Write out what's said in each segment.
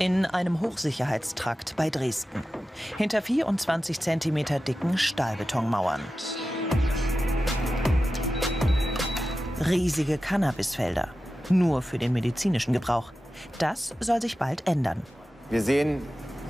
In einem Hochsicherheitstrakt bei Dresden. Hinter 24 cm dicken Stahlbetonmauern. Riesige Cannabisfelder. Nur für den medizinischen Gebrauch. Das soll sich bald ändern. Wir sehen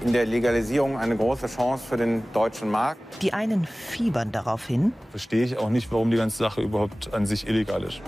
in der Legalisierung eine große Chance für den deutschen Markt. Die einen fiebern darauf hin. Verstehe ich auch nicht, warum die ganze Sache überhaupt an sich illegal ist.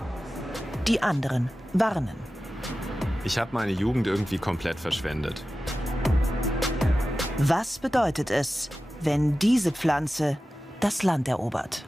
Die anderen warnen. Ich habe meine Jugend irgendwie komplett verschwendet. Was bedeutet es, wenn diese Pflanze das Land erobert?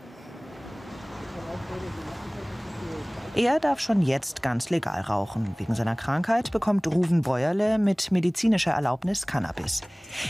Er darf schon jetzt ganz legal rauchen. Wegen seiner Krankheit bekommt Ruven Bäuerle mit medizinischer Erlaubnis Cannabis.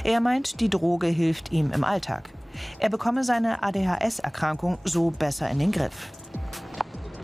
Er meint, die Droge hilft ihm im Alltag. Er bekomme seine ADHS-Erkrankung so besser in den Griff.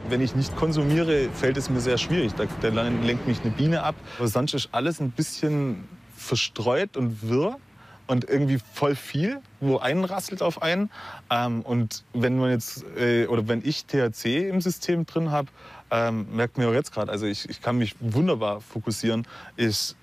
Wenn ich nicht konsumiere, fällt es mir sehr schwierig. Da, da lenkt mich eine Biene ab. Aber sonst ist alles ein bisschen verstreut und wirr und irgendwie voll viel, wo einen rasselt auf einen. Ähm, und wenn man jetzt äh, oder wenn ich THC im System drin habe, ähm, merkt man auch jetzt gerade, also ich, ich kann mich wunderbar fokussieren. Ich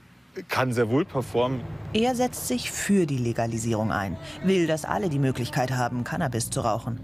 kann sehr wohl performen. Er setzt sich für die Legalisierung ein, will, dass alle die Möglichkeit haben, Cannabis zu rauchen.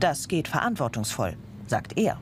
Das geht verantwortungsvoll, sagt er.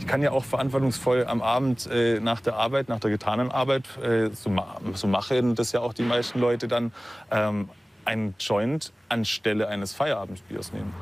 Ich kann ja auch verantwortungsvoll am Abend äh, nach der Arbeit, nach der getanen Arbeit, äh, so, so, machen das ja auch die meisten Leute dann, ähm, einen Joint anstelle eines Feierabendbiers nehmen.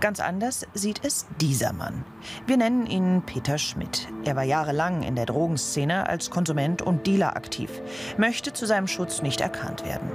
Ganz anders sieht es dieser Mann. Wir nennen ihn Peter Schmidt. Er war jahrelang in der Drogenszene als Konsument und Dealer aktiv, möchte zu seinem Schutz nicht erkannt werden.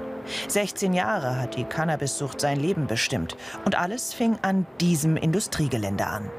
16 Jahre hat die Cannabissucht sein Leben bestimmt und alles fing an diesem Industriegelände an.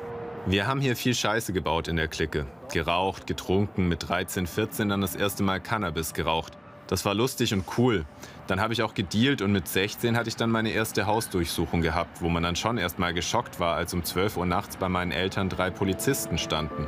Wir haben hier viel Scheiße gebaut in der Clique. Geraucht, getrunken, mit 13, 14 dann das erste Mal Cannabis geraucht. Das war lustig und cool. Dann habe ich auch gedealt und mit 16 hatte ich dann meine erste Hausdurchsuchung gehabt, wo man dann schon erst mal geschockt war, als um 12 Uhr nachts bei meinen Eltern drei Polizisten standen.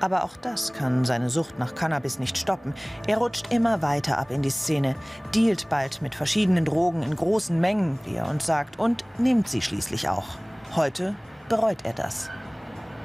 Aber auch das kann seine Sucht nach Cannabis nicht stoppen. Er rutscht immer weiter ab in die Szene, dealt bald mit verschiedenen Drogen in großen Mengen, wie er uns sagt, und nimmt sie schließlich auch. Heute bereut er das.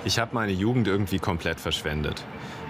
Ich habe meine Jugend irgendwie komplett verschwendet.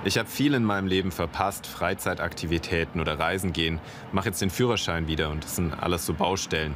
Ich habe viel in meinem Leben verpasst, Freizeitaktivitäten oder Reisen gehen, mache jetzt den Führerschein wieder und das sind alles so Baustellen.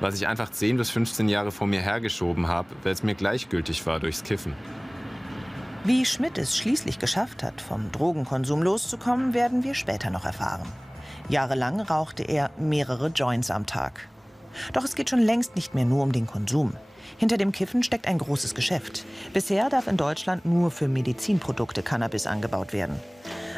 Was ich einfach 10 bis 15 Jahre vor mir hergeschoben habe, weil es mir gleichgültig war durchs Kiffen. Wie Schmidt es schließlich geschafft hat, vom Drogenkonsum loszukommen, werden wir später noch erfahren. Jahrelang rauchte er mehrere Joints am Tag. Doch es geht schon längst nicht mehr nur um den Konsum. Hinter dem Kiffen steckt ein großes Geschäft. Bisher darf in Deutschland nur für Medizinprodukte Cannabis angebaut werden.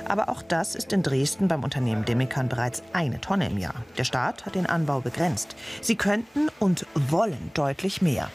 Aber auch das ist in Dresden beim Unternehmen Demikan bereits eine Tonne im Jahr. Der Staat hat den Anbau begrenzt. Sie könnten und wollen deutlich mehr.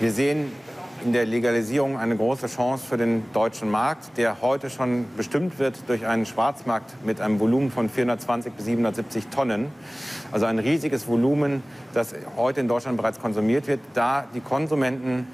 Wir sehen in der Legalisierung eine große Chance für den deutschen Markt, der heute schon bestimmt wird durch einen Schwarzmarkt mit einem Volumen von 420 bis 770 Tonnen. Also ein riesiges Volumen, das heute in Deutschland bereits konsumiert wird, da die Konsumenten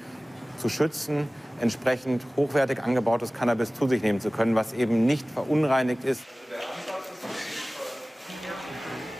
zu schützen, entsprechend hochwertig angebautes Cannabis zu sich nehmen zu können, was eben nicht verunreinigt ist.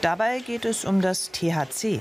Dabei geht es um das THC,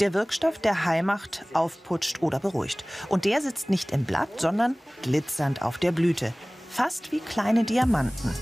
der Wirkstoff, der High macht, aufputscht oder beruhigt. Und der sitzt nicht im Blatt, sondern glitzernd auf der Blüte. Fast wie kleine Diamanten.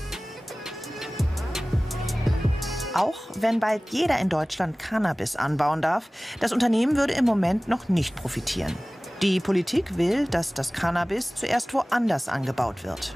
Auch wenn bald jeder in Deutschland Cannabis anbauen darf, das Unternehmen würde im Moment noch nicht profitieren. Die Politik will, dass das Cannabis zuerst woanders angebaut wird.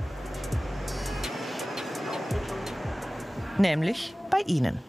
Nämlich bei Ihnen.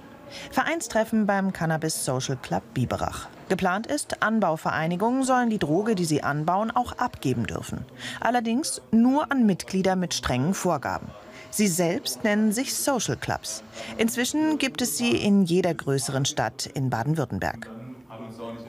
Vereinstreffen beim Cannabis Social Club Biberach. Geplant ist, Anbauvereinigungen sollen die Droge, die sie anbauen, auch abgeben dürfen. Allerdings nur an Mitglieder mit strengen Vorgaben. Sie selbst nennen sich Social Clubs. Inzwischen gibt es sie in jeder größeren Stadt in Baden-Württemberg.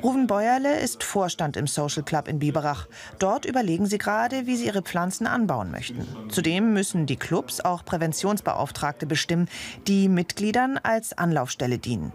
Ruven Bäuerle ist Vorstand im Social Club in Biberach. Dort überlegen sie gerade, wie sie ihre Pflanzen anbauen möchten. Zudem müssen die Clubs auch Präventionsbeauftragte bestimmen, die Mitgliedern als Anlaufstelle dienen.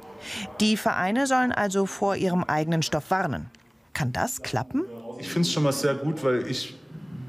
Die Vereine sollen also vor ihrem eigenen Stoff warnen. Kann das klappen? Ich finde es schon mal sehr gut, weil ich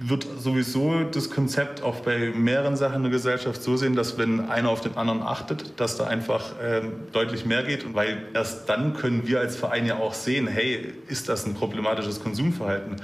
wird sowieso das Konzept auch bei mehreren Sachen in der Gesellschaft so sehen, dass wenn einer auf den anderen achtet, dass da einfach ähm, deutlich mehr geht. Und weil erst dann können wir als Verein ja auch sehen, hey, ist das ein problematisches Konsumverhalten?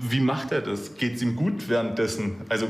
Wie macht er das? Geht es ihm gut währenddessen? Also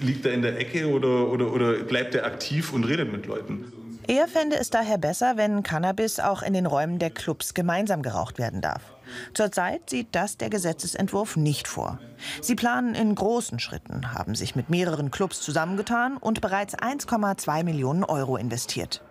liegt er in der Ecke oder, oder, oder bleibt er aktiv und redet mit Leuten? Er fände es daher besser, wenn Cannabis auch in den Räumen der Clubs gemeinsam geraucht werden darf. Zurzeit sieht das der Gesetzesentwurf nicht vor. Sie planen in großen Schritten, haben sich mit mehreren Clubs zusammengetan und bereits 1,2 Millionen Euro investiert.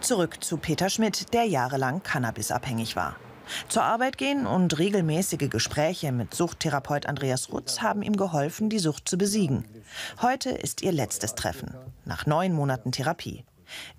Zurück zu Peter Schmidt, der jahrelang cannabisabhängig war. Zur Arbeit gehen und regelmäßige Gespräche mit Suchttherapeut Andreas Rutz haben ihm geholfen, die Sucht zu besiegen. Heute ist ihr letztes Treffen, nach neun Monaten Therapie.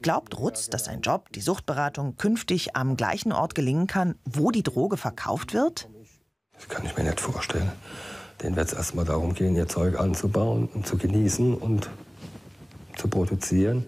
Glaubt Rutz, dass sein Job, die Suchtberatung, künftig am gleichen Ort gelingen kann, wo die Droge verkauft wird? Das kann ich mir nicht vorstellen. Den wird es erstmal darum gehen, ihr Zeug anzubauen und zu genießen und zu produzieren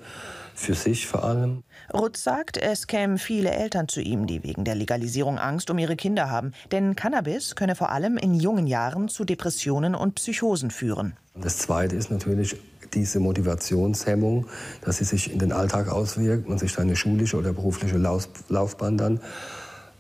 für sich vor allem. Rutz sagt, es kämen viele Eltern zu ihm, die wegen der Legalisierung Angst um ihre Kinder haben. Denn Cannabis könne vor allem in jungen Jahren zu Depressionen und Psychosen führen. Das Zweite ist natürlich diese Motivationshemmung, dass sie sich in den Alltag auswirkt und sich seine schulische oder berufliche Laufbahn dann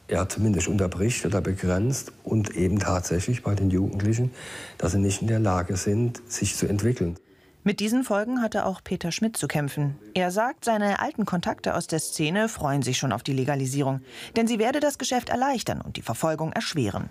ja, zumindest unterbricht oder begrenzt und eben tatsächlich bei den Jugendlichen, dass sie nicht in der Lage sind, sich zu entwickeln. Mit diesen Folgen hatte auch Peter Schmidt zu kämpfen. Er sagt, seine alten Kontakte aus der Szene freuen sich schon auf die Legalisierung, denn sie werde das Geschäft erleichtern und die Verfolgung erschweren.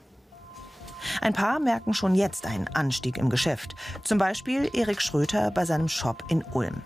Ein paar merken schon jetzt einen Anstieg im Geschäft. Zum Beispiel Erik Schröter bei seinem Shop in Ulm.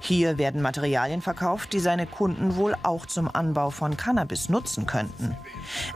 Hier werden Materialien verkauft, die seine Kunden wohl auch zum Anbau von Cannabis nutzen könnten.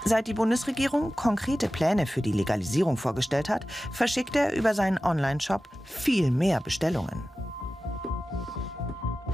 Seit die Bundesregierung konkrete Pläne für die Legalisierung vorgestellt hat, verschickt er über seinen Online-Shop viel mehr Bestellungen.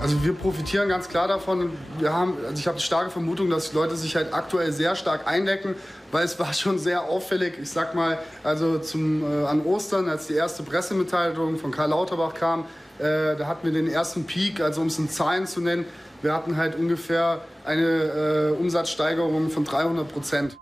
Also wir profitieren ganz klar davon. Wir haben, also ich habe die starke Vermutung, dass die Leute sich halt aktuell sehr stark eindecken, weil es war schon sehr auffällig. Ich sag mal, also zum, äh, an Ostern, als die erste Pressemitteilung von Karl Lauterbach kam, äh, da hatten wir den ersten Peak, also um es in Zahlen zu nennen. Wir hatten halt ungefähr eine äh, Umsatzsteigerung von 300 Prozent.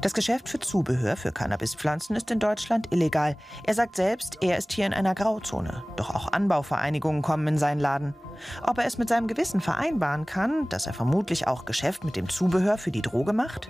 Das Geschäft für Zubehör für Cannabispflanzen ist in Deutschland illegal. Er sagt selbst, er ist hier in einer Grauzone. Doch auch Anbauvereinigungen kommen in seinen Laden. Ob er es mit seinem Gewissen vereinbaren kann, dass er vermutlich auch Geschäft mit dem Zubehör für die Droge macht?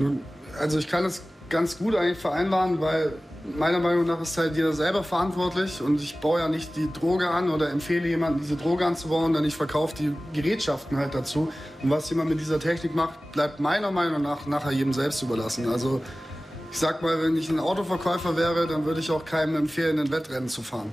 Nun, also ich kann es ganz gut eigentlich vereinbaren, weil meiner Meinung nach ist halt jeder selber verantwortlich und ich baue ja nicht die Droge an oder empfehle jemandem, diese Droge anzubauen, denn ich verkaufe die Gerätschaften halt dazu. Und was jemand mit dieser Technik macht, bleibt meiner Meinung nach nachher jedem selbst überlassen. Also ich sag mal, wenn ich ein Autoverkäufer wäre, dann würde ich auch keinem empfehlen, ein Wettrennen zu fahren.